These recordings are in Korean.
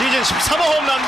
시즌 13호 홈런.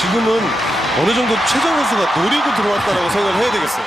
지금은 어느 정도 최정 선수가 노리고 들어왔다라고 생각을 해야 되겠어요.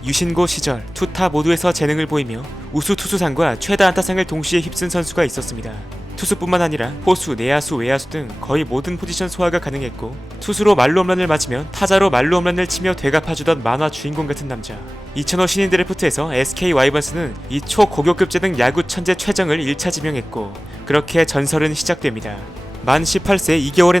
유신고 시절 투타 모두에서 재능을 보이며 우수 투수상과 최다 안타상을 동시에 휩쓴 선수가 있었습니다. 투수뿐만 아니라 포수, 내야수, 외야수 등 거의 모든 포지션 소화가 가능했고 투수로 말로 홈런을 맞으면 타자로 말로 홈런을 치며 되갚아주던 만화 주인공 같은 남자. 2005 신인 드래프트에서 SK 와이번스는 이 초고교급 재능 야구 천재 최정을 1차 지명했고 그렇게 전설은 시작됩니다. 만 18세 2개월의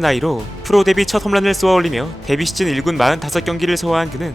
나이로 프로 데뷔 첫 홈런을 쏘아올리며 데뷔 시즌 1군 45경기를 소화한 그는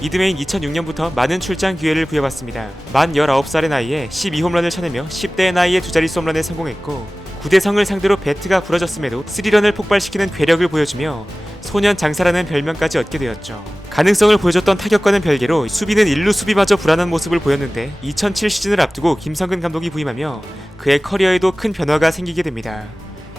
이듬해인 2006년부터 많은 출장 기회를 부여받습니다. 만 19살의 나이에 12홈런을 쳐내며 10대의 나이에 두 자릿수 홈런에 성공했고 구대성을 상대로 배트가 부러졌음에도 스리런을 폭발시키는 괴력을 보여주며 소년 장사라는 별명까지 얻게 되었죠. 가능성을 보여줬던 타격과는 별개로 수비는 일루 수비마저 불안한 모습을 보였는데 2007 시즌을 앞두고 김성근 감독이 부임하며 그의 커리어에도 큰 변화가 생기게 됩니다.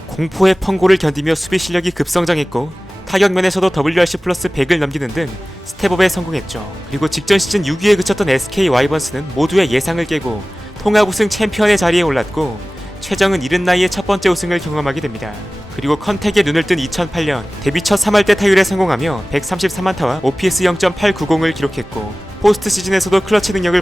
공포의 펑고를 견디며 수비 실력이 급성장했고 타격면에서도 WRC 플러스 100을 넘기는 등 스텝업에 성공했죠. 그리고 직전 시즌 6위에 그쳤던 SK 와이번스는 모두의 예상을 깨고 통합 우승 챔피언의 자리에 올랐고 최정은 이른 나이에 첫 번째 우승을 경험하게 됩니다. 그리고 컨택에 눈을 뜬 2008년 데뷔 첫 3할대 타율에 성공하며 133안타와 OPS 0.890을 기록했고 포스트 시즌에서도 클러치 능력을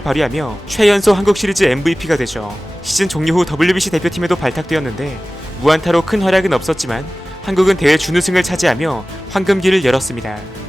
발휘하며 최연소 한국 시리즈 MVP가 되죠. 시즌 종료 후 WBC 대표팀에도 발탁되었는데 무안타로 큰 활약은 없었지만 한국은 대회 준우승을 차지하며 황금기를 열었습니다.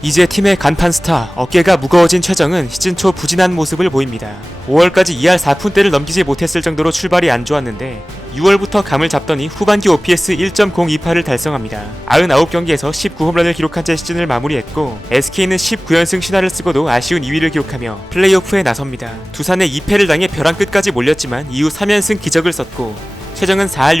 이제 팀의 간판 스타, 어깨가 무거워진 최정은 시즌 초 부진한 모습을 보입니다. 5월까지 2할 4푼대를 넘기지 못했을 정도로 출발이 안 좋았는데 6월부터 감을 잡더니 후반기 OPS 1.028을 달성합니다. 99경기에서 19홈런을 기록한 채 시즌을 마무리했고 SK는 19연승 신화를 쓰고도 아쉬운 2위를 기록하며 플레이오프에 나섭니다. 두산에 2패를 당해 벼랑 끝까지 몰렸지만 이후 3연승 기적을 썼고 최정은 4할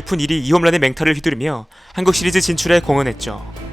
6푼 1위 2홈런의 맹타를 휘두르며 한국 시리즈 진출에 공헌했죠.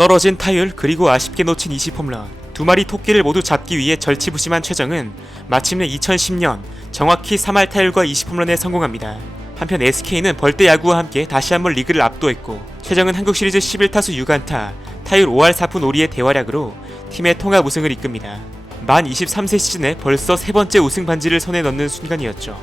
떨어진 타율 그리고 아쉽게 놓친 20홈런 두 마리 토끼를 모두 잡기 위해 절치부심한 최정은 마침내 2010년 정확히 3할 타율과 20홈런에 성공합니다. 한편 SK는 벌떼 야구와 함께 다시 한번 리그를 압도했고 최정은 한국 시리즈 11타수 6안타 타율 5할 4푼 5리의 대활약으로 팀의 통합 우승을 이끕니다. 만 23세 시즌에 벌써 세 번째 우승 반지를 손에 넣는 순간이었죠.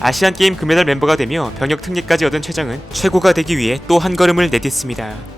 아시안 게임 금메달 멤버가 되며 병역 특례까지 얻은 최정은 최고가 되기 위해 또 한 걸음을 내딛습니다.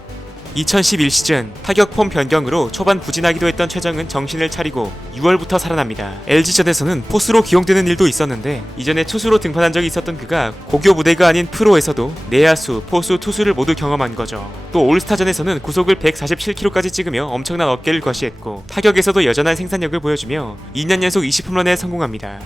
2011 시즌 타격 폼 변경으로 초반 부진하기도 했던 최정은 정신을 차리고 6월부터 살아납니다. LG전에서는 포수로 기용되는 일도 있었는데 이전에 투수로 등판한 적이 있었던 그가 고교 무대가 아닌 프로에서도 내야수, 포수, 투수를 모두 경험한 거죠. 또 올스타전에서는 구속을 147km까지 찍으며 엄청난 어깨를 과시했고 타격에서도 여전한 생산력을 보여주며 2년 연속 20홈런에 성공합니다.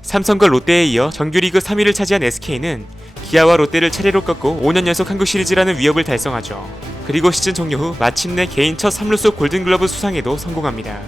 삼성과 롯데에 이어 정규리그 3위를 차지한 SK는 기아와 롯데를 차례로 꺾고 5년 연속 한국 시리즈라는 위협을 달성하죠. 그리고 시즌 종료 후 마침내 개인 첫 3루수 골든글러브 수상에도 성공합니다.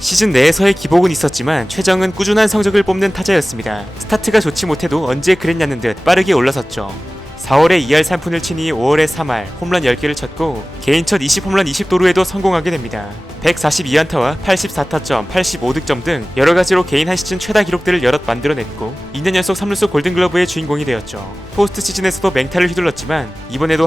시즌 내에서의 기복은 있었지만 최정은 꾸준한 성적을 뽑는 타자였습니다. 스타트가 좋지 못해도 언제 그랬냐는 듯 빠르게 올라섰죠. 4월에 2할 3푼을 치니 5월에 3할 홈런 10개를 쳤고 개인 첫 20홈런 20도루에도 성공하게 됩니다. 142안타와 84타점, 85득점 등 여러 가지로 개인 한 시즌 최다 기록들을 여럿 만들어냈고 2년 연속 3루수 골든글러브의 주인공이 되었죠. 포스트 시즌에서도 맹타를 휘둘렀지만 이번에도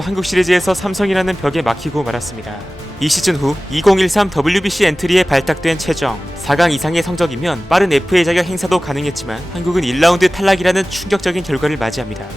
한국 시리즈에서 삼성이라는 벽에 막히고 말았습니다. 이 시즌 후 2013 WBC 엔트리에 발탁된 최정 4강 이상의 성적이면 빠른 FA 자격 행사도 가능했지만 한국은 1라운드 탈락이라는 충격적인 결과를 맞이합니다.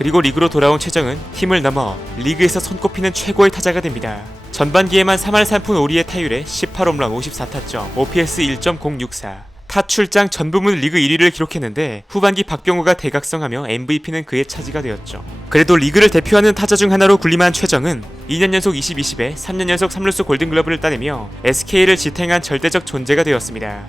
그리고 리그로 돌아온 최정은 팀을 넘어 리그에서 손꼽히는 최고의 타자가 됩니다. 전반기에만 3할 3푼 5리의 타율에 18홈런 54타점, OPS 1.064. 타 출장 전 부문 리그 1위를 기록했는데 후반기 박병호가 대각성하며 MVP는 그의 차지가 되었죠. 그래도 리그를 대표하는 타자 중 하나로 군림한 최정은 2년 연속 20-20에 3년 연속 3루수 골든글러브를 따내며 SK를 지탱한 절대적 존재가 되었습니다.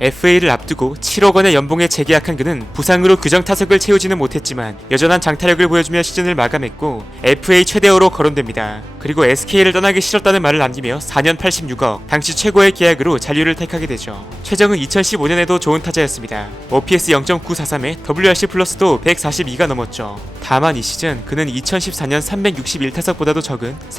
FA를 앞두고 7억 원의 연봉에 재계약한 그는 부상으로 규정 타석을 채우지는 못했지만 여전한 장타력을 보여주며 시즌을 마감했고 FA 최대어로 거론됩니다. 그리고 SK를 떠나기 싫었다는 말을 남기며 4년 86억, 당시 최고의 계약으로 잔류를 택하게 되죠. 최정은 2015년에도 좋은 타자였습니다. OPS 0.943에 WRC 플러스도 142가 넘었죠. 다만 이 시즌 그는 2014년 361타석보다도 적은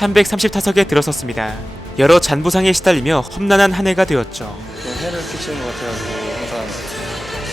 330타석에 들어섰습니다. 여러 잔부상에 시달리며 험난한 한 해가 되었죠. 좀 해를 끼치는 것 같아가지고 항상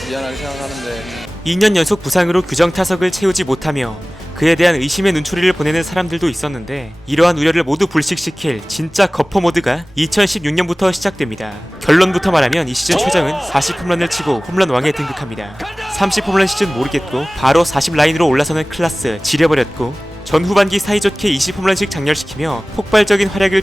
미안하게 생각하는데 2년 연속 부상으로 규정 타석을 채우지 못하며 그에 대한 의심의 눈초리를 보내는 사람들도 있었는데 이러한 우려를 모두 불식시킬 진짜 거퍼 모드가 2016년부터 시작됩니다. 결론부터 말하면 이 시즌 최정은 40홈런을 치고 홈런 왕에 등극합니다. 30홈런 시즌 모르겠고 바로 40 라인으로 올라서는 클라스 지려버렸고 전 후반기 사이좋게 20홈런씩 장렬시키며 폭발적인 활약을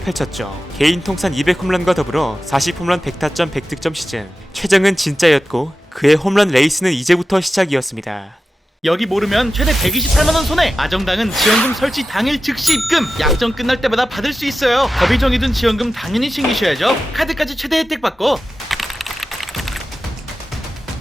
펼쳤죠. 개인 통산 200홈런과 더불어 40홈런 100타점 100득점 시즌. 최정은 진짜였고 그의 홈런 레이스는 이제부터 시작이었습니다. 여기 모르면 최대 128만원 손해. 아정당은 지원금 설치 당일 즉시 입금. 약정 끝날 때마다 받을 수 있어요. 법이 정해둔 지원금 당연히 챙기셔야죠. 카드까지 최대 혜택 받고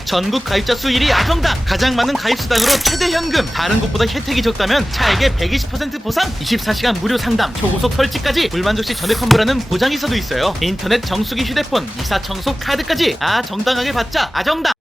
전국 가입자 수 1위 아정당. 가장 많은 가입 수당으로 최대 현금. 다른 곳보다 혜택이 적다면 차액의 120% 보상 24시간 무료 상담 초고속 설치까지 불만족 시 전액 환불하는 보장이서도 있어요. 인터넷 정수기 휴대폰 이사 청소 카드까지 아 정당하게 받자. 아정당.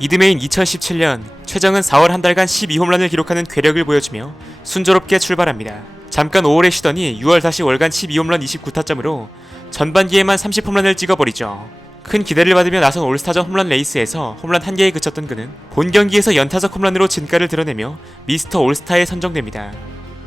이듬해인 2017년 최정은 4월 한 달간 12홈런을 기록하는 괴력을 보여주며 순조롭게 출발합니다. 잠깐 5월에 쉬더니 6월 다시 월간 12홈런 29타점으로 전반기에만 30홈런을 찍어버리죠. 큰 기대를 받으며 나선 올스타전 홈런 레이스에서 홈런 한 개에 그쳤던 그는 본 경기에서 연타석 홈런으로 진가를 드러내며 미스터 올스타에 선정됩니다.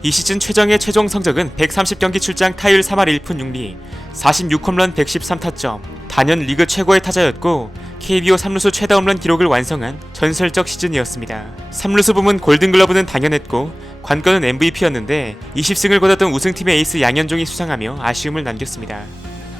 이 시즌 최정의 최종 성적은 130경기 출장 타율 3할 1푼 6리, 46홈런 113타점, 단연 리그 최고의 타자였고 KBO 3루수 최다 홈런 기록을 완성한 전설적 시즌이었습니다. 3루수 부문 골든글러브는 당연했고 관건은 MVP였는데 20승을 거뒀던 우승팀의 에이스 양현종이 수상하며 아쉬움을 남겼습니다.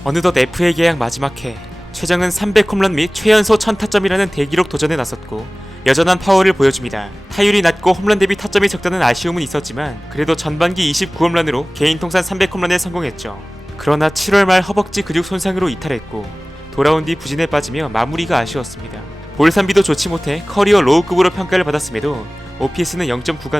어느덧 FA 계약 마지막 해 최정은 300홈런 및 최연소 1000타점이라는 대기록 도전에 나섰고 여전한 파워를 보여줍니다. 타율이 낮고 홈런 대비 타점이 적다는 아쉬움은 있었지만 그래도 전반기 29홈런으로 개인 통산 300홈런에 성공했죠. 그러나 7월 말 허벅지 근육 손상으로 이탈했고 돌아온 뒤 부진에 빠지며 마무리가 아쉬웠습니다. 볼산비도 좋지 못해 커리어 로우급으로 평가를 받았음에도 OPS는 0.9가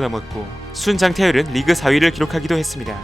넘었고 순장타율은 리그 4위를 기록하기도 했습니다.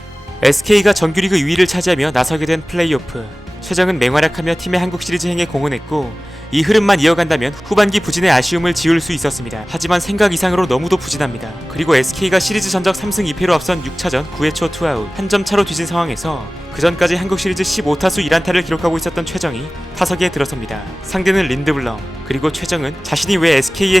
SK가 정규리그 2위를 차지하며 나서게 된 플레이오프 최정은 맹활약하며 팀의 한국 시리즈 행에 공헌했고 이 흐름만 이어간다면 후반기 부진의 아쉬움을 지울 수 있었습니다. 하지만 생각 이상으로 너무도 부진합니다. 그리고 SK가 시리즈 전적 3승 2패로 앞선 6차전 9회 초 투아웃 한 점 차로 뒤진 상황에서 그 전까지 한국 시리즈 15타수 1안타를 기록하고 있었던 최정이 타석에 들어섭니다. 상대는 린드블럼 그리고 최정은 자신이 왜 SK의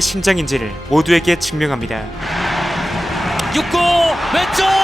심장인지를 모두에게 증명합니다. 6구 왼쪽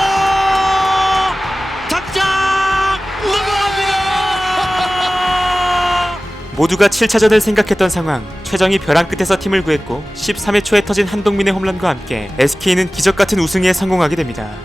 모두가 7차전을 생각했던 상황 최정이 벼랑 끝에서 팀을 구했고 13회 초에 터진 한동민의 홈런과 함께 SK는 기적같은 우승에 성공하게 됩니다.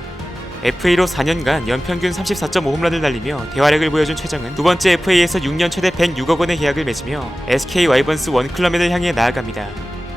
FA로 4년간 연평균 34.5 홈런을 날리며 대활약을 보여준 최정은 두 번째 FA에서 6년 최대 106억 원의 계약을 맺으며 SK 와이번스 원클럽맨을 향해 나아갑니다.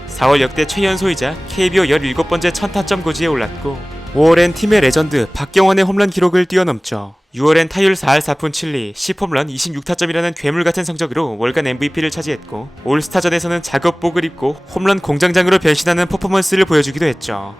4월 역대 최연소이자 KBO 17번째 1000타점 고지에 올랐고 5월엔 팀의 레전드 박경원의 홈런 기록을 뛰어넘죠. 6월엔 타율 4할 4푼 7리 10홈런 26타점이라는 괴물같은 성적으로 월간 MVP를 차지했고 올스타전에서는 작업복을 입고 홈런 공장장으로 변신하는 퍼포먼스를 보여주기도 했죠.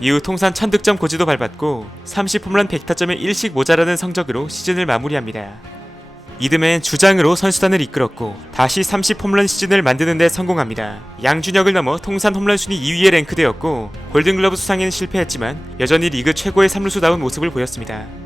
이후 통산 1000득점 고지도 밟았고 30홈런 100타점에 일씩 모자라는 성적으로 시즌을 마무리합니다. 이듬해엔 주장으로 선수단을 이끌었고 다시 30홈런 시즌을 만드는 데 성공합니다. 양준혁을 넘어 통산 홈런 순위 2위에 랭크되었고 골든글러브 수상에는 실패했지만 여전히 리그 최고의 3루수다운 모습을 보였습니다.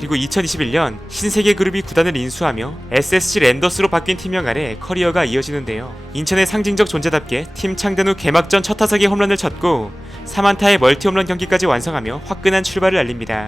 그리고 2021년 신세계 그룹이 구단을 인수하며 SSG 랜더스로 바뀐 팀명 아래 커리어가 이어지는데요. 인천의 상징적 존재답게 팀 창단 후 개막전 첫 타석에 홈런을 쳤고 3안타의 멀티 홈런 경기까지 완성하며 화끈한 출발을 알립니다.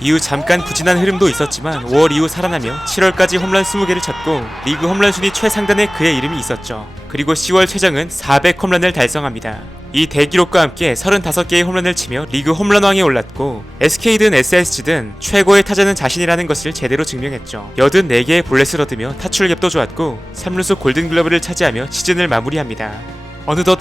이후 잠깐 부진한 흐름도 있었지만 5월 이후 살아나며 7월까지 홈런 20개를 쳤고 리그 홈런 순위 최상단에 그의 이름이 있었죠. 그리고 10월 최정은 400 홈런을 달성합니다. 이 대기록과 함께 35개의 홈런을 치며 리그 홈런왕에 올랐고 SK든 SSG든 최고의 타자는 자신이라는 것을 제대로 증명했죠. 84개의 볼넷을 얻으며 타출갭도 좋았고 3루수 골든글러브를 차지하며 시즌을 마무리합니다. 어느덧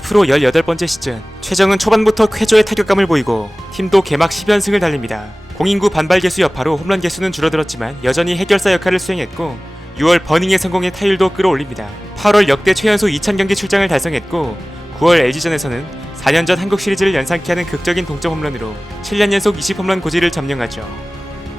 프로 18번째 시즌 최정은 초반부터 쾌조의 타격감을 보이고 팀도 개막 10연승을 달립니다. 공인구 반발 개수 여파로 홈런 개수는 줄어들었지만 여전히 해결사 역할을 수행했고 6월 버닝에 성공해 타율도 끌어올립니다. 8월 역대 최연소 2000경기 출장을 달성했고 9월 LG전에서는 4년 전 한국 시리즈를 연상케 하는 극적인 동점 홈런으로 7년 연속 20 홈런 고지를 점령하죠.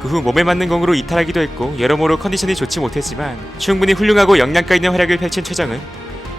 그 후 몸에 맞는 공으로 이탈하기도 했고 여러모로 컨디션이 좋지 못했지만 충분히 훌륭하고 역량가 있는 활약을 펼친 최정은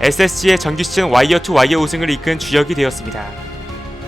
SSG의 정규 시즌 와이어 투 와이어 우승을 이끈 주역이 되었습니다.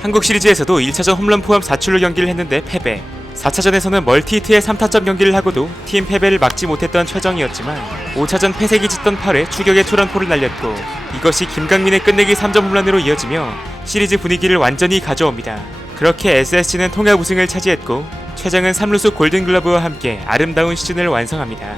한국 시리즈에서도 1차전 홈런 포함 4출루 경기를 했는데 패배. 4차전에서는 멀티히트의 3타점 경기를 하고도 팀 패배를 막지 못했던 최정이었지만 5차전 패색이 짙던 8회 추격의 투런포를 날렸고 이것이 김강민의 끝내기 3점 홈런으로 이어지며 시리즈 분위기를 완전히 가져옵니다. 그렇게 SSG는 통합 우승을 차지했고 최정은 3루수 골든글러브와 함께 아름다운 시즌을 완성합니다.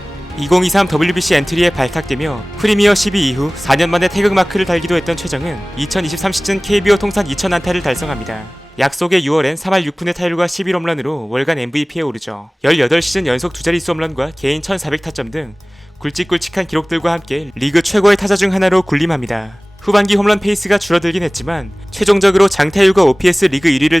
2023 WBC 엔트리에 발탁되며 프리미어 12 이후 4년 만에 태극 마크를 달기도 했던 최정은 2023 시즌 KBO 통산 2000안타를 달성합니다. 약속의 6월엔 3할 6푼의 타율과 11홈런으로 월간 MVP에 오르죠. 18시즌 연속 두 자릿수 홈런과 개인 1400타점 등 굵직굵직한 기록들과 함께 리그 최고의 타자 중 하나로 군림합니다. 후반기 홈런 페이스가 줄어들긴 했지만 최종적으로 장타율과 OPS 리그 1위를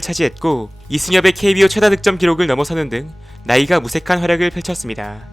차지했고 이승엽의 KBO 최다 득점 기록을 넘어서는 등 나이가 무색한 활약을 펼쳤습니다.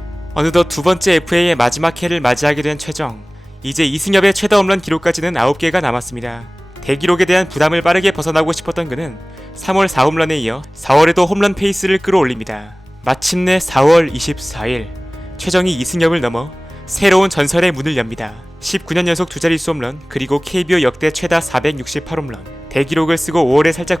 어느덧 두 번째 FA의 마지막 해를 맞이하게 된 최정. 이제 이승엽의 최다 홈런 기록까지는 9개가 남았습니다. 대기록에 대한 부담을 빠르게 벗어나고 싶었던 그는 3월 4홈런에 이어 4월에도 홈런 페이스를 끌어올립니다. 마침내 4월 24일 최정이 이승엽을 넘어 새로운 전설의 문을 엽니다. 19년 연속 두 자릿수 홈런 그리고 KBO 역대 최다 468홈런 대기록을 쓰고 5월에 살짝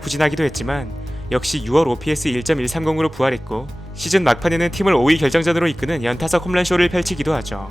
부진하기도 했지만 역시 6월 OPS 1.130으로 부활했고 시즌 막판에는 팀을 5위 결정전으로 이끄는 연타석 홈런쇼를 펼치기도 하죠.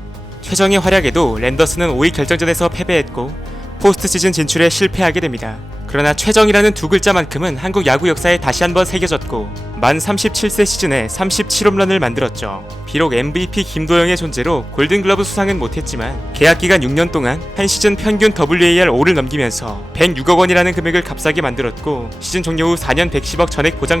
최정의 활약에도 랜더스는 5위 결정전에서 패배했고 포스트 시즌 진출에 실패하게 됩니다. 그러나 최정이라는 두 글자만큼은 한국 야구 역사에 다시 한번 새겨졌고 만 37세 시즌에 37홈런을 만들었죠. 비록 MVP 김도영의 존재로 골든글러브 수상은 못했지만 계약 기간 6년 동안 한 시즌 평균 WAR 5를 넘기면서 106억 원이라는 금액을 값싸게 만들었고 시즌 종료 후 4년 110억 전액 보장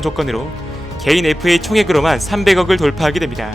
조건으로 개인 FA 총액으로만 300억을 돌파하게 됩니다.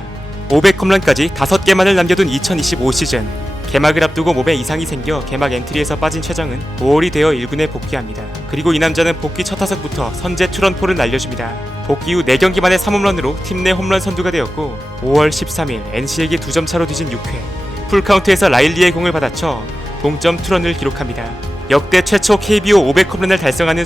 500홈런까지 5개만을 남겨둔 2025 시즌 개막을 앞두고 몸에 이상이 생겨 개막 엔트리에서 빠진 최정은 5월이 되어 1군에 복귀합니다. 그리고 이 남자는 복귀 첫 타석부터 선제 투런포를 날려줍니다. 복귀 후 4경기 만에 3홈런으로 팀 내 홈런 선두가 되었고 5월 13일 NC에게 2점 차로 뒤진 6회 풀카운트에서 라일리의 공을 받아쳐 동점 투런을 기록합니다. 역대 최초 KBO 500홈런을 달성하는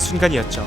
순간이었죠.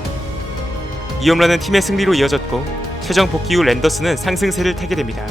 이 홈런은 팀의 승리로 이어졌고 최정 복귀 후 랜더스는 상승세를 타게 됩니다.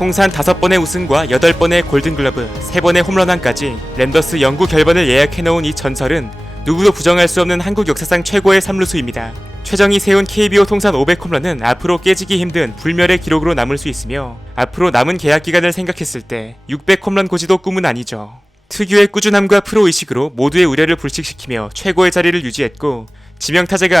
통산 5번의 우승과 8번의 골든글러브, 3번의 홈런왕까지 랜더스 영구 결번을 예약해놓은 이 전설은 누구도 부정할 수 없는 한국 역사상 최고의 3루수입니다. 최정이 세운 KBO 통산 500 홈런은 앞으로 깨지기 힘든 불멸의 기록으로 남을 수 있으며 앞으로 남은 계약 기간을 생각했을 때 600 홈런 고지도 꿈은 아니죠. 특유의 꾸준함과 프로 의식으로 모두의 우려를 불식시키며 최고의 자리를 유지했고 지명 타자가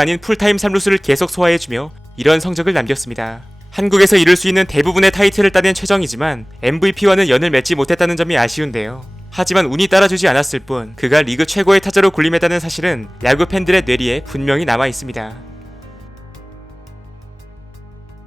아닌 풀타임 3루수를 계속 소화해주며 이런 성적을 남겼습니다. 한국에서 이룰 수 있는 대부분의 타이틀을 따낸 최정이지만 MVP와는 연을 맺지 못했다는 점이 아쉬운데요. 하지만 운이 따라주지 않았을 뿐 그가 리그 최고의 타자로 군림했다는 사실은 야구 팬들의 뇌리에 분명히 남아 있습니다.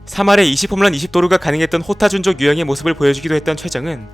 3할에 20홈런 20도루가 가능했던 호타준족 유형의 모습을 보여주기도 했던 최정은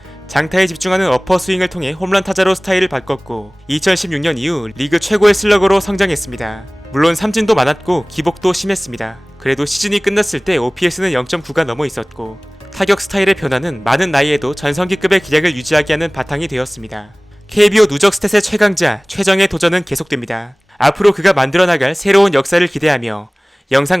장타에 집중하는 어퍼 스윙을 통해 홈런 타자로 스타일을 바꿨고 2016년 이후 리그 최고의 슬러거로 성장했습니다. 물론 삼진도 많았고 기복도 심했습니다. 그래도 시즌이 끝났을 때 OPS는 0.9가 넘어 있었고 타격 스타일의 변화는 많은 나이에도 전성기급의 기량을 유지하게 하는 바탕이 되었습니다. KBO 누적 스탯의 최강자 최정의 도전은 계속됩니다. 앞으로 그가 만들어 나갈 새로운 역사를 기대하며 영상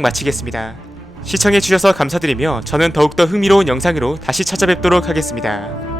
마치겠습니다. 시청해주셔서 감사드리며 저는 더욱더 흥미로운 영상으로 다시 찾아뵙도록 하겠습니다.